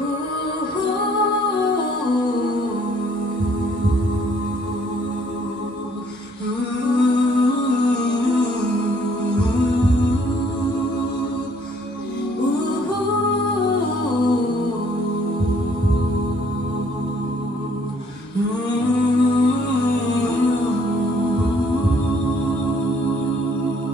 Ooh.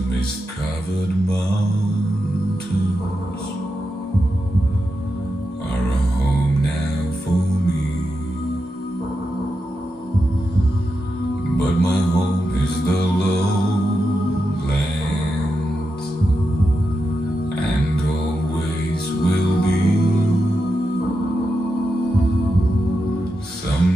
These mist-covered mountains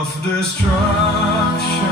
of destruction,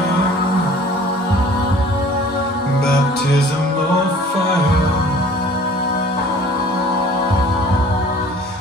baptism of fire.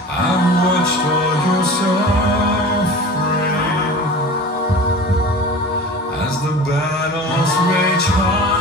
I've watched all your suffering as the battles rage high.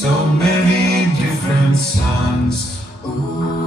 So many different suns, and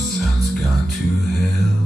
sun's gone to hell.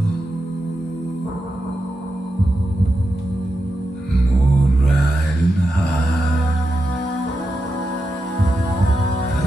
Moon riding high.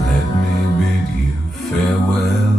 Let me bid you farewell.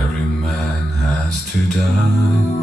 Every man has to die.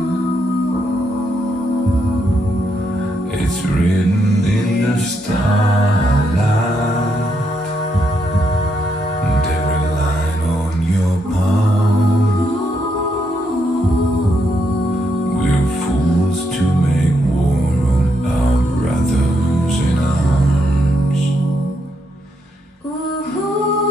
It's written in the stars.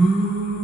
Ooh.